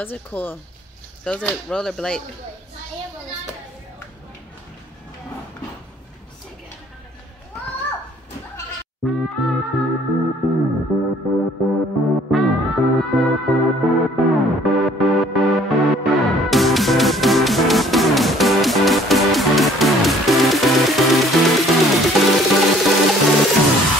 Those are cool. Those are rollerblade. I roller skating. Oh,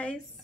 Guys,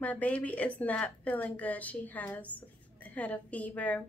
my baby is not feeling good. She has had a fever,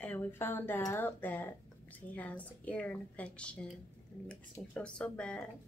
and we found out that she has ear infection. It makes me feel so bad.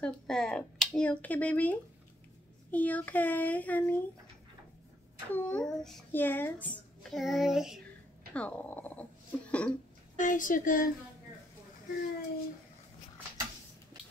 So bad. You okay, baby? You okay, honey? Hmm? Yes. Okay. Oh. Hi, sugar. Hi.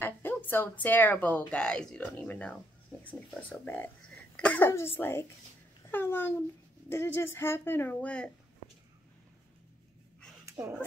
I feel so terrible, guys. You don't even know. It Makes me feel so bad. Because I'm just like, how long did it just happen or what? Oh.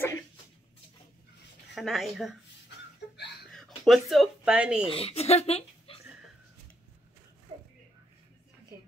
Haniya. What's so funny? okay.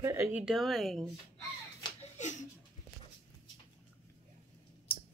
What are you doing?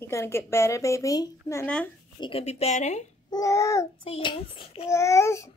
You gonna get better, baby? Nana? You gonna be better? No. Say yes. Yes.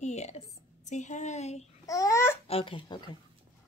Yes. Say hi. Uh, Okay, okay.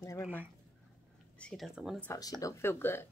Never mind. She doesn't want to talk. She don't feel good.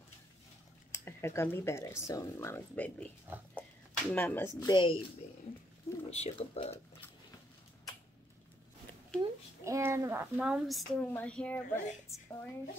Her gonna be better soon, mama's baby. Mama's baby. Sugar bug. and mom's doing my hair, but it's orange.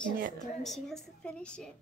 Yeah. She has to finish it.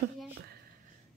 But yeah.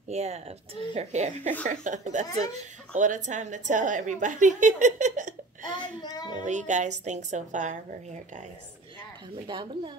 Yeah, after her hair. That's a what a time to tell everybody. what do you guys think so far of her hair, guys? Comment down below.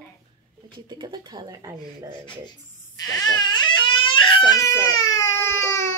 What do you think of the color? I love it. It's like a sunset.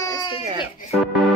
Where's the hair?